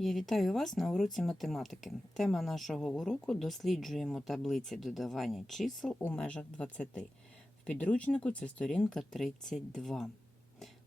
Я вітаю вас на уроці математики. Тема нашого уроку досліджуємо таблиці додавання чисел у межах 20. В підручнику це сторінка 32.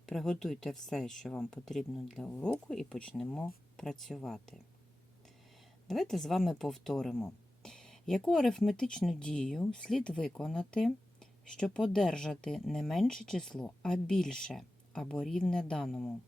Приготуйте все, що вам потрібно для уроку, і почнемо працювати. Давайте з вами повторимо, яку арифметичну дію слід виконати, щоб одержати не менше число, а більше або рівне даному.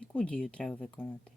Яку дію треба виконати?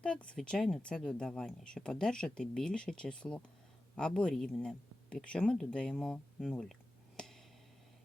Так, звичайно, це додавання, щоб одержати більше число або рівне, якщо ми додаємо 0.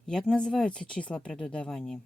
Як називаються числа при додаванні?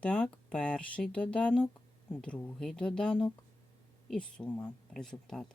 Так, перший доданок, другий доданок і сума. Результат.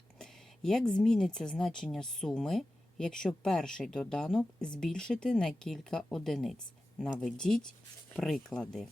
Як зміниться значення суми, якщо перший доданок збільшити на кілька одиниць? Наведіть приклади.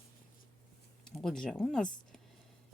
Отже, у нас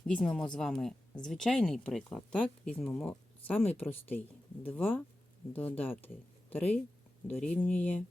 Візьмемо з вами звичайний приклад, так? Візьмемо самий простий. 2 додати 3 дорівнює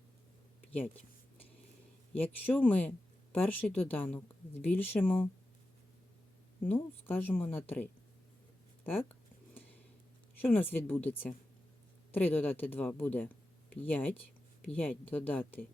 5. Якщо ми перший доданок збільшимо, ну, скажемо, на 3. Так? Що в нас відбудеться? 3 додати 2 буде 5. 5 додати.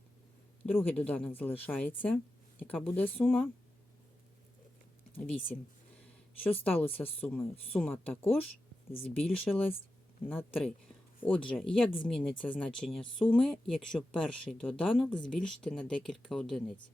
Другий доданок залишається. Яка буде сума? 8. Що сталося з сумою? Сума також збільшилась на 3. Отже, як зміниться значення суми, якщо перший доданок збільшити на декілька одиниць?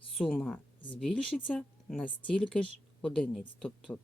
Сума збільшиться на стільки ж одиниць. Тобто,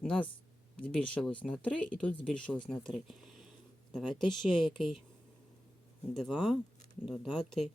у нас збільшилось на 3 і тут збільшилось на 3. Давайте ще який. 2 додати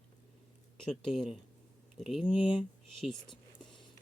4. Дорівнює 6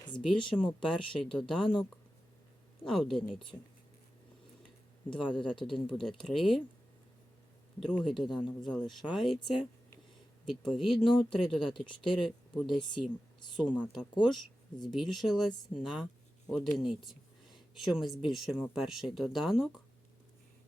збільшимо перший доданок на одиницю. 2 додати 1 буде 3. Другий доданок залишається. Відповідно, 3 додати 4 буде 7. Сума також збільшилась на одиницю. Якщо ми збільшуємо перший доданок,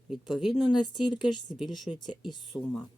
відповідно, настільки ж збільшується і сума.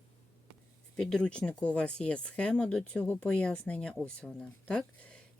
В підручнику у вас є схема до цього пояснення. Ось вона. так?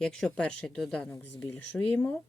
Якщо перший доданок збільшуємо,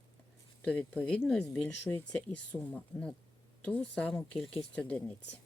то відповідно збільшується і сума на ту саму кількість одиниць.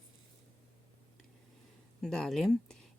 Далі,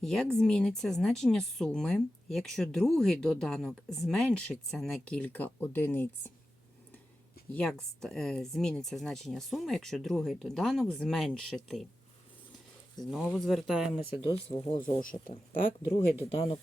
як зміниться значення суми, якщо другий доданок зменшиться на кілька одиниць? Як е, зміниться значення суми, якщо другий доданок зменшити? Знову звертаємося до свого зошита. Так, Другий доданок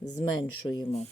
зменшуємо.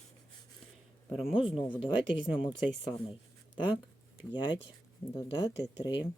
Беремо знову. Давайте візьмемо цей самий. Так, 5, додати 3,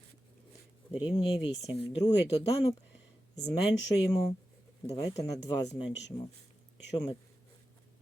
дорівнює 8. Другий доданок зменшуємо. Давайте на 2 зменшимо. Якщо ми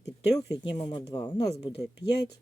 від 3 віднімемо 2, у нас буде 5.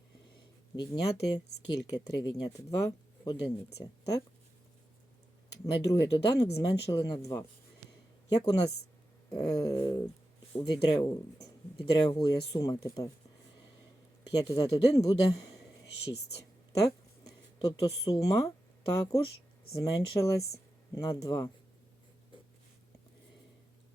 Відняти скільки? 3 відняти 2, одиниця. Так? Ми другий доданок зменшили на 2. Як у нас е, відреагує сума тепер? 5 додати 1 буде 6. Так? Тобто сума також зменшилась на 2.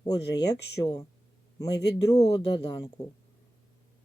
Отже, якщо ми від другого доданку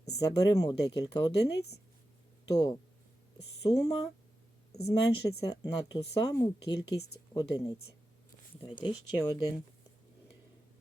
заберемо декілька одиниць, то сума зменшиться на ту саму кількість одиниць. Давайте ще один.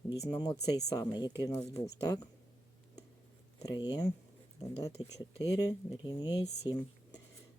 Візьмемо цей самий, який у нас був, так? 3 додати 4 дорівнює 7.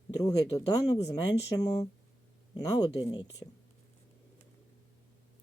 Другий доданок зменшимо на одиницю.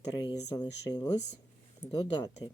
3 залишилось. Додати.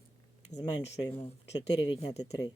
Зменшуємо 4 відняти 3.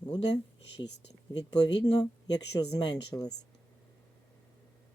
Буде 6. Відповідно, якщо зменшилось,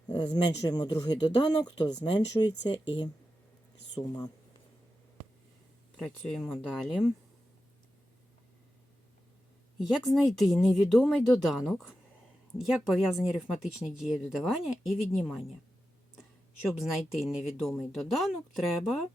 е, зменшуємо другий доданок, то зменшується і сума. Працюємо далі. Як знайти невідомий доданок, як пов'язані арифматичні дії додавання і віднімання? Щоб знайти невідомий доданок, треба,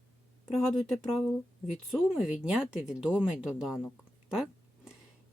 пригадуйте правило, від суми відняти відомий доданок. Так?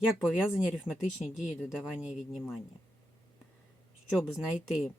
Як пов'язані арифматичні дії додавання і віднімання? Щоб знайти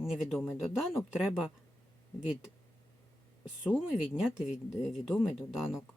невідомий доданок, треба від суми відняти відомий доданок.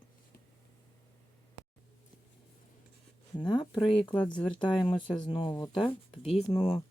Наприклад, звертаємося знову, так? Візьмемо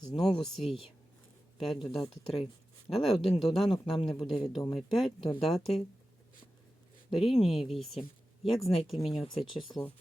Знову свій. 5 додати 3. Але один доданок нам не буде відомий. 5 додати дорівнює 8. Як знайти мені оце число?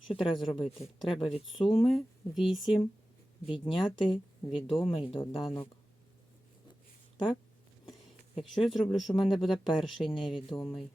Що треба зробити? Треба від суми 8 відняти відомий доданок. Так? Якщо я зроблю, що в мене буде перший невідомий.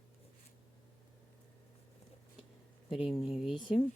Дорівнює 8.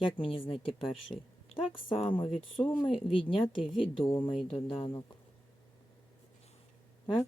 Як мені знайти перший? Так само від суми відняти відомий доданок. Так?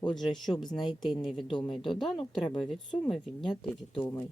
Отже, щоб знайти невідомий доданок, треба від суми відняти відомий.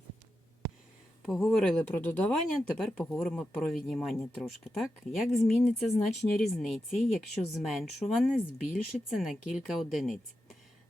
Поговорили про додавання, тепер поговоримо про віднімання трошки. Так? Як зміниться значення різниці, якщо зменшуване збільшиться на кілька одиниць?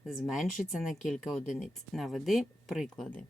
Зменшиться на кілька одиниць. Наведи приклади.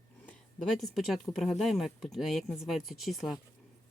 Давайте спочатку пригадаємо, як, як називаються числа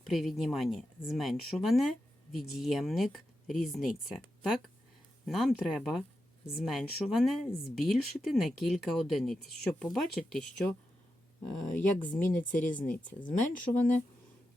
при відніманні. Зменшуване, від'ємник, різниця. Так? Нам треба зменшуване збільшити на кілька одиниць, щоб побачити, що, е, як зміниться різниця. Зменшуване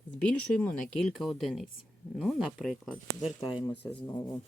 збільшуємо на кілька одиниць. Ну, наприклад, звертаємося знову.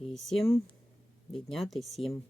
8 відняти 7.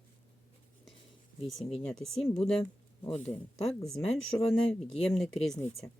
8 відняти 7 буде 1. Так, зменшуване від'ємник різниця.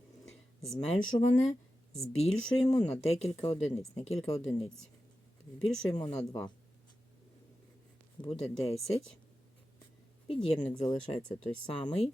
Зменшуване збільшуємо на декілька одиниць. На кілька одиниць. Збільшуємо на 2. Буде 10. Під'ємник залишається той самий.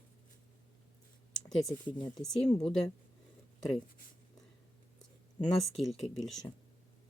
10 відняти 7 буде 3. Наскільки більше?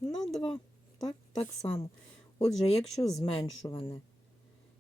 На 2. Так, так само. Отже, якщо зменшуване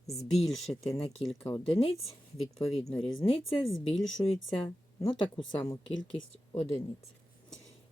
збільшити на кілька одиниць, відповідно, різниця збільшується на таку саму кількість одиниць.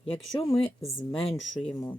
Якщо ми зменшуємо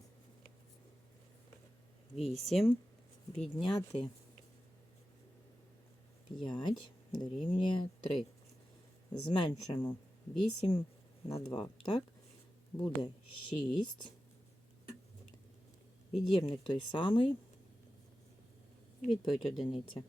8, відняти 5 дорівнює 3. Зменшимо 8 на 2, так? Буде 6. Від'ємник той самий. Відповідь одиниця.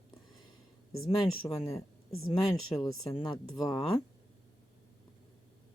Зменшуване зменшилося на 2.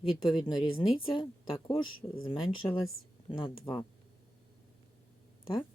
Відповідно, різниця також зменшилась на 2. Так?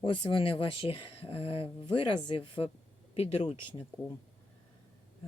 Ось вони ваші е, вирази в підручнику. Е,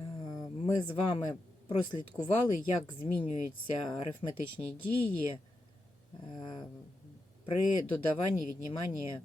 Ми з вами прослідкували, як змінюються арифметичні дії е, при додаванні відніманні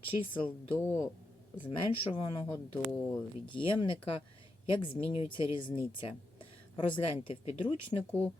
чисел до зменшуваного, до від'ємника, як змінюється різниця. Розгляньте в підручнику,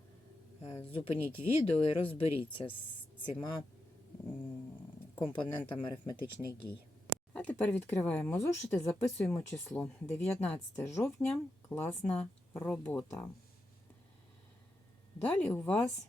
е, зупиніть відео і розберіться з цими компонентами арифметичних дій. А тепер відкриваємо зошити, записуємо число. 19 жовтня класна робота. Далі у вас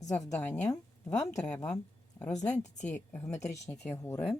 завдання. Вам треба розгляньте ці геометричні фігури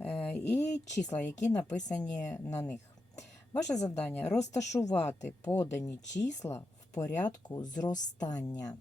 е, і числа, які написані на них. Ваше завдання розташувати подані числа в порядку зростання.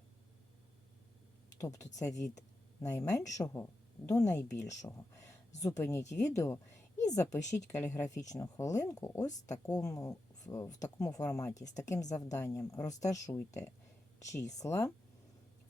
Тобто це від найменшого до найбільшого. Зупиніть відео і запишіть каліграфічну хвилинку ось в такому, в, в такому форматі, з таким завданням. Розташуйте числа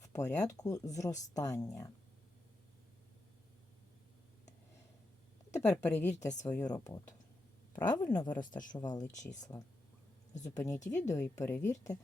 в порядку зростання. Тепер перевірте свою роботу. Правильно ви розташували числа? Зупиніть відео і перевірте,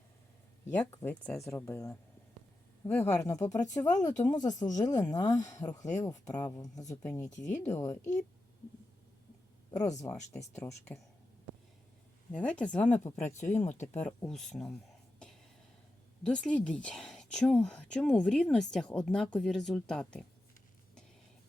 як ви це зробили. Ви гарно попрацювали, тому заслужили на рухливу вправу. Зупиніть відео і розважтесь трошки. Давайте з вами попрацюємо тепер усно. Дослідіть, чому в рівностях однакові результати.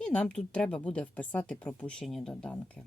І нам тут треба буде вписати пропущені доданки.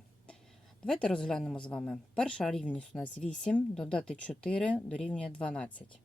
Давайте розглянемо з вами. Перша рівність у нас 8, додати 4 дорівнює 12.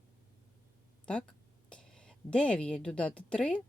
Так? 9 додати 3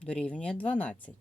дорівнює 12.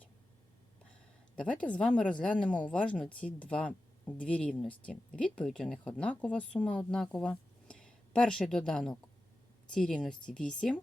Давайте з вами розглянемо уважно ці два, дві рівності. Відповідь у них однакова, сума однакова. Перший доданок в цій рівності 8,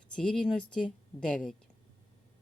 в цій рівності 9.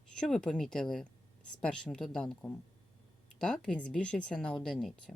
Що ви помітили з першим доданком? Так, він збільшився на одиницю.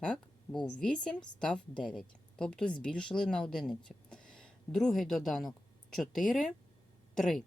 Так, був 8, став 9. Тобто збільшили на одиницю. Другий доданок 4 3.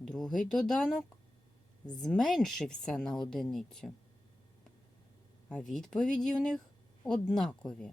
Другий доданок зменшився на одиницю. А відповіді у них однакові.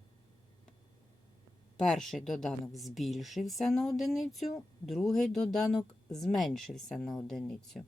Перший доданок збільшився на одиницю, другий доданок зменшився на одиницю.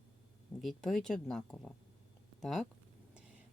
Відповідь однакова. Так?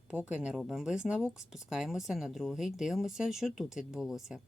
Поки не робимо висновок, спускаємося на другий, дивимося, що тут відбулося.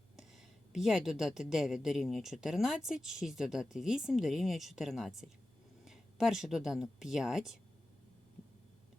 5 додати 9 дорівнює 14, 6 додати 8 дорівнює 14. Перший доданок 5.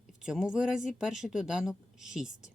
В цьому виразі перший доданок 6.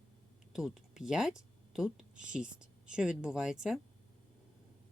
Тут 5, тут 6. Що відбувається?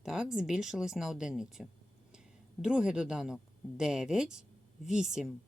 Так, збільшилось на одиницю. Другий доданок 9, 8.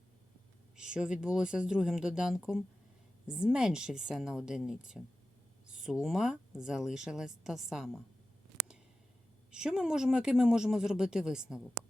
Що відбулося з другим доданком? Зменшився на одиницю. Сума залишилась та сама. Що ми можемо, який ми можемо зробити висновок?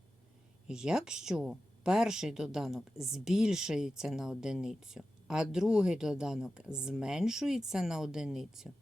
Якщо перший доданок збільшується на одиницю, а другий доданок зменшується на одиницю,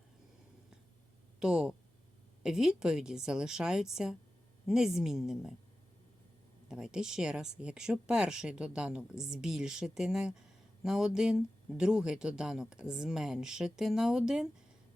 то відповіді залишаються незмінними. Давайте ще раз. Якщо перший доданок збільшити на, на 1, другий доданок зменшити на 1,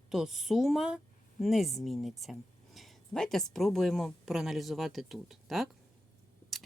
то сума не зміниться. Давайте спробуємо проаналізувати тут. Так?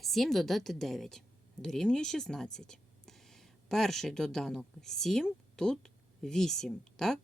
7 додати 9 дорівнює 16. Перший доданок 7, тут 8. Так?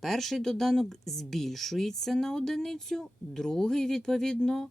Перший доданок збільшується на одиницю, другий, відповідно,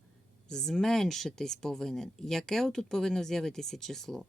зменшитись повинен. Яке тут повинно з'явитися число?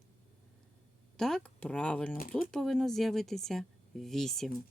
Так, правильно, тут повинно з'явитися 8.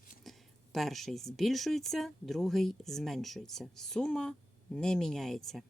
Перший збільшується, другий зменшується. Сума не міняється.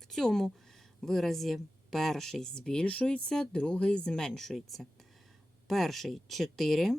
В цьому виразі перший збільшується, другий зменшується. Перший 4.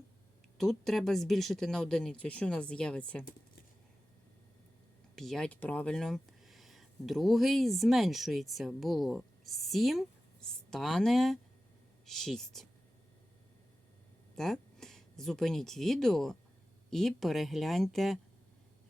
Тут треба збільшити на одиницю. Що в нас з'явиться? 5, правильно. Другий зменшується. Було 7, стане 6. Так? Зупиніть відео і перегляньте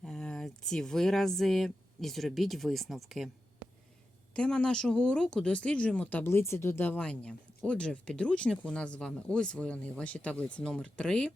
е, ці вирази і зробіть висновки. Тема нашого уроку досліджуємо таблиці додавання. Отже, в підручнику у нас з вами ось вони, ваші таблиці номер 3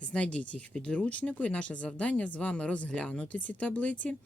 Знайдіть їх в підручнику, і наше завдання з вами розглянути ці таблиці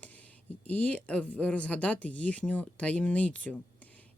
і е, розгадати їхню таємницю.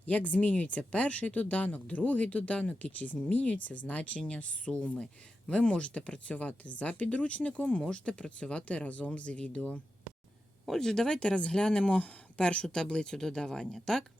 Як змінюється перший доданок, другий доданок і чи змінюється значення суми. Ви можете працювати за підручником, можете працювати разом з відео. Отже, давайте розглянемо першу таблицю додавання. так?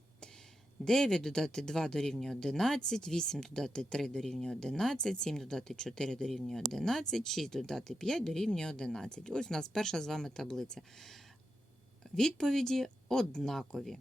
9 додати 2 дорівнює 11, 8 додати 3 дорівнює 11, 7 додати 4 дорівнює 11, 6 додати 5 дорівнює 11. Ось у нас перша з вами таблиця. Відповіді однакові.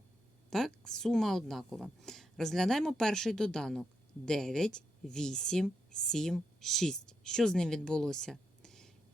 Так, Сума однакова. Розглядаємо перший доданок. 9, 8, 7, 6. Що з ним відбулося?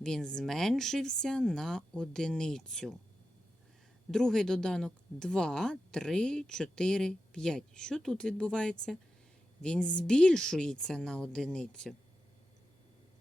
Він зменшився на одиницю. Другий доданок 2, 3, 4, 5. Що тут відбувається? Він збільшується на одиницю.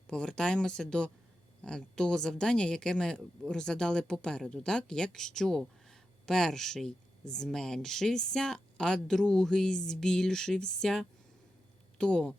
Повертаємося до того завдання, яке ми розглядали попереду. Так? Якщо перший зменшився, а другий збільшився, то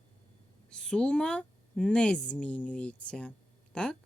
сума не змінюється. Так?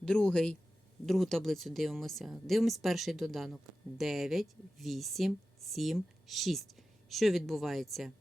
Другий Другу таблицю дивимося. Дивимось перший доданок. 9, 8, 7, 6. Що відбувається?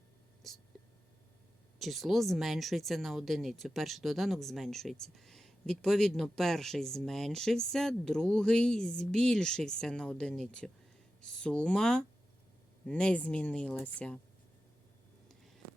Число зменшується на одиницю. Перший доданок зменшується. Відповідно, перший зменшився, другий збільшився на одиницю. Сума не змінилася.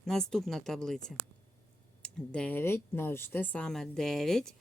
Наступна таблиця. 9, те саме 9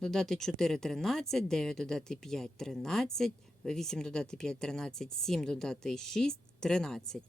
додати 4 13, 9 додати 5 13, 8 додати 5 13, 7 додати 6 13.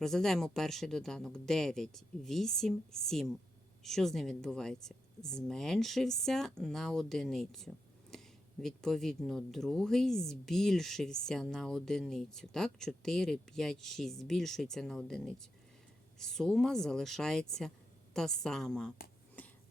Розглядаємо перший доданок 9, 8, 7. Що з ним відбувається? Зменшився на одиницю. Відповідно, другий збільшився на одиницю. Так, 4, 5, 6 збільшується на одиницю. Сума залишається та сама.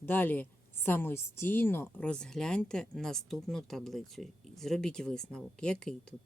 Далі самостійно розгляньте наступну таблицю. Зробіть висновок, який тут.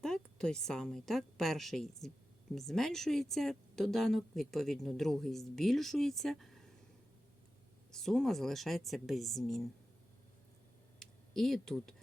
Так, той самий. Так, Перший зменшується доданок, відповідно, другий збільшується. Сума залишається без змін. І тут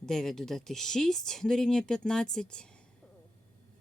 9 додати 6 дорівнює 15,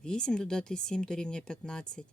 8 додати 7 дорівнює 15.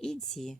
І ці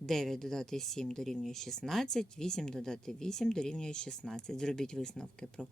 9 додати 7 дорівнює 16, 8 додати 8 дорівнює 16. Зробіть висновки про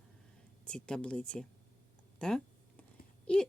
ці таблиці. Так? І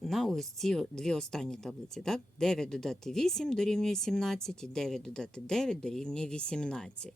на ось ці дві останні таблиці. Так? 9 додати 8 дорівнює 17, і 9 додати 9 дорівнює 18.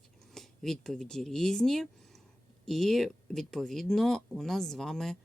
Відповіді різні. І, відповідно, у нас з вами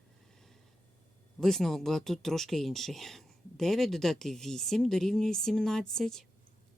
висновок був тут трошки інший. 9 додати 8 дорівнює 17,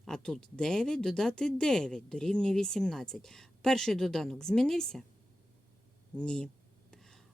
а тут 9 додати 9 дорівнює 18. Перший доданок змінився? Ні.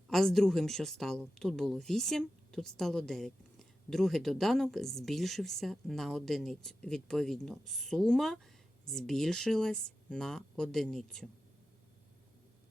А з другим що стало? Тут було 8, тут стало 9. Другий доданок збільшився на одиницю. Відповідно, сума збільшилась на одиницю.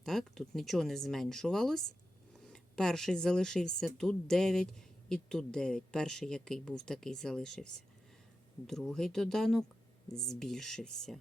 Так, тут нічого не зменшувалось. Перший залишився, тут 9 і тут 9. Перший, який був, такий залишився. Другий доданок збільшився.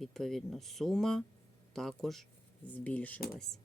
Відповідно, сума також збільшилась.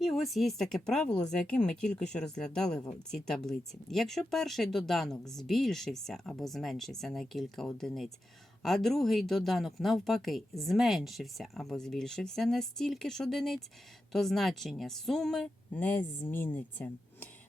І ось є таке правило, за яким ми тільки що розглядали в цій таблиці. Якщо перший доданок збільшився або зменшився на кілька одиниць, а другий доданок, навпаки, зменшився або збільшився на стільки ж одиниць, то значення суми не зміниться.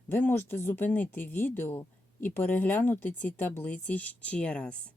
Ви можете зупинити відео і переглянути ці таблиці ще раз.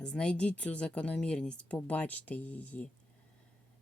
Знайдіть цю закономірність, побачте її.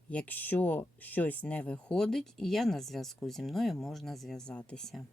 Якщо щось не виходить, я на зв'язку зі мною можна зв'язатися.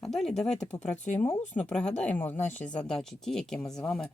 А далі давайте попрацюємо усно, пригадаємо наші задачі, ті, які ми з вами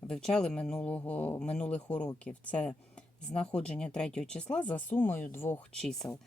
вивчали минулого, минулих уроків. Це знаходження третього числа за сумою двох чисел.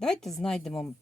Давайте знайдемо,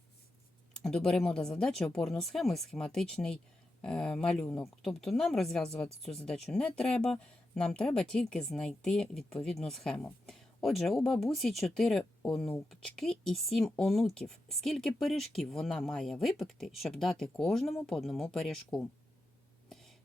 доберемо до задачі опорну схему і схематичний е, малюнок. Тобто нам розв'язувати цю задачу не треба, нам треба тільки знайти відповідну схему. Отже, у бабусі 4 онучки і 7 онуків. Скільки пиріжків вона має випекти, щоб дати кожному по одному пиріжку?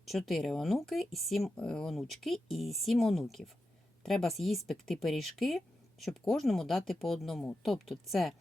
4 онуки, і 7 онучки і 7 онуків. Треба їй спекти пиріжки, щоб кожному дати по одному. Тобто це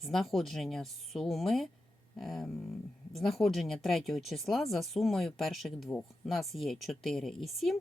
знаходження суми, ем, знаходження третього числа за сумою перших двох. У нас є 4 і 7.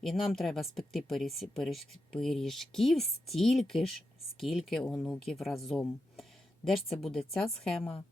І нам треба спекти пиріж- пиріж- пиріжків стільки ж, скільки онуків разом. Де ж це буде ця схема?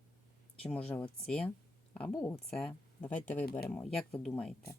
Чи може оце? Або оце. Давайте виберемо. Як ви думаєте?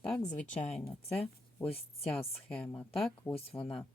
Так, звичайно, це ось ця схема. Так, ось вона.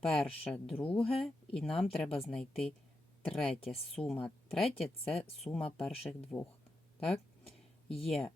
Перше, друге, і нам треба знайти третє. Сума третє це сума перших двох. Так? Є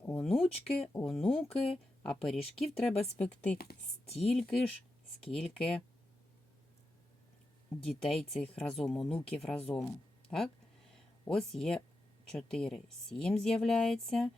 онучки, онуки, а пиріжків треба спекти стільки ж, скільки дітей цих разом, онуків разом. Так? Ось є 4, 7 з'являється.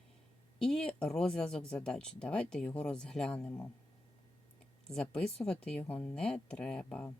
І розв'язок задач. Давайте його розглянемо. Записувати його не треба.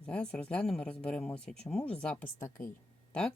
Зараз розглянемо, розберемося, чому ж запис такий. Так?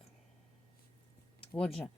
Отже,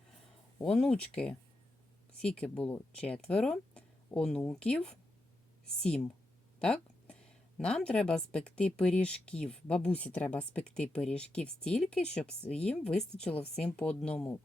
онучки скільки було четверо, онуків сім. Так? Нам треба спекти пиріжків. Бабусі треба спекти пиріжків стільки, щоб їм вистачило всім по одному.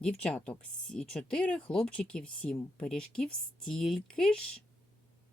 Дівчаток 4, хлопчиків 7. Пиріжків стільки ж,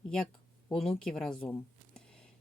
як онуків разом.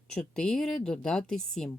4 додати 7.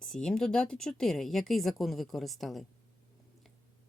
7 додати 4. Який закон використали?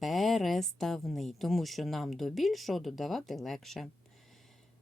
Переставний, тому що нам до більшого додавати легше.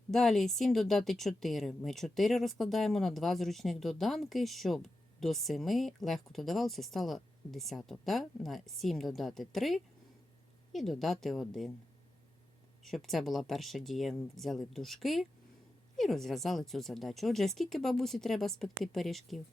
Далі 7 додати 4. Ми 4 розкладаємо на 2 зручних доданки, щоб до 7 легко додавалося стало десяток. Да? На 7 додати 3 і додати 1. Щоб це була перша дія, взяли дужки і розв'язали цю задачу. Отже, скільки бабусі треба спекти пиріжків?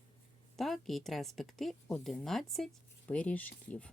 Так, їй треба спекти 11 пиріжків.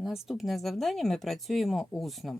Наступне завдання ми працюємо усно.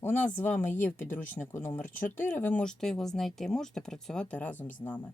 У нас з вами є в підручнику номер 4 ви можете його знайти, можете працювати разом з нами.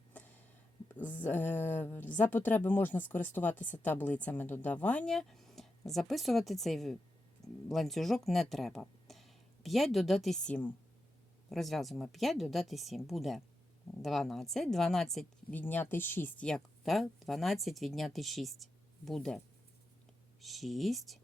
Е, За потреби можна скористуватися таблицями додавання, записувати цей ланцюжок не треба. 5 додати 7. Розв'язуємо 5 додати 7. Буде 12. 12 відняти 6. Як? Так? 12 відняти 6. Буде 6.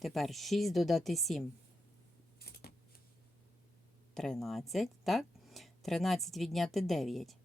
Тепер 6 додати 7. 13. Так? 13 відняти 9.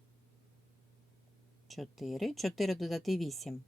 4. 4 додати 8.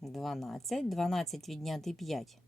12. 12 відняти 5.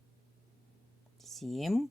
7.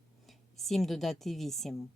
7 додати 8.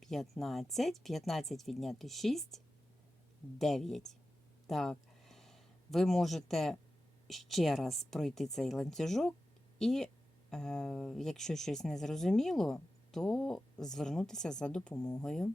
15. 15 відняти 6. 9. Так. Ви можете ще раз пройти цей ланцюжок, і е, якщо щось не зрозуміло, то звернутися за допомогою.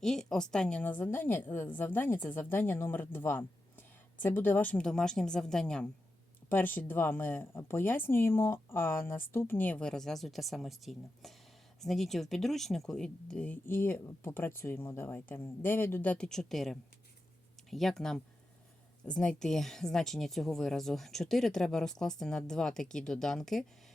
І останнє на завдання, е, завдання це завдання номер 2. Це буде вашим домашнім завданням. Перші два ми пояснюємо, а наступні ви розв'язуєте самостійно. Знайдіть його в підручнику і, і попрацюємо. Давайте. 9 додати 4. Як нам знайти значення цього виразу? 4 треба розкласти на два такі доданки,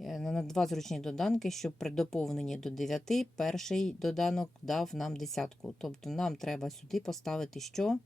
е, на два зручні доданки, щоб при доповненні до 9 перший доданок дав нам десятку. Тобто нам треба сюди поставити що?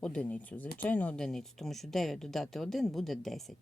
Одиницю, звичайно, одиницю, тому що 9 додати 1 буде 10.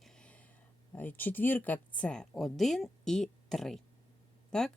Е, Четвірка це 1 і 3. Так?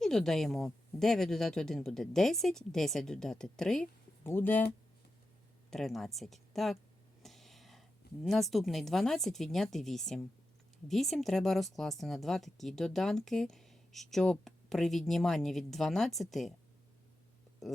І додаємо 9 додати 1 буде 10, 10 додати 3 буде 13. Так. Наступний 12 відняти 8. 8 треба розкласти на два такі доданки, щоб при відніманні від 12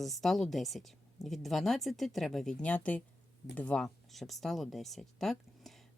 стало 10. Від 12 треба відняти 2, щоб стало 10. Так?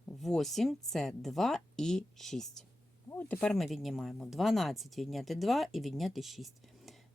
8 це 2 і 6. Ну, тепер ми віднімаємо 12 відняти 2 і відняти 6.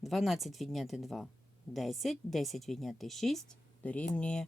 12 відняти 2 10, 10 відняти 6 дорівнює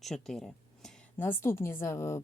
4. Наступні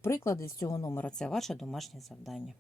приклади з цього номера це ваше домашнє завдання.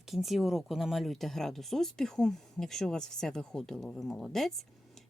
В кінці уроку намалюйте градус успіху. Якщо у вас все виходило, ви молодець.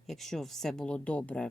Якщо все було добре,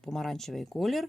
помаранчевий колір.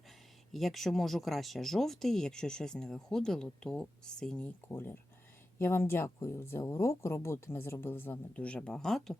Якщо можу краще жовтий, якщо щось не виходило, то синій колір. Я вам дякую за урок. Роботи ми зробили з вами дуже багато.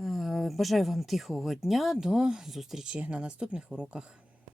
Е, Бажаю вам тихого дня. До зустрічі на наступних уроках.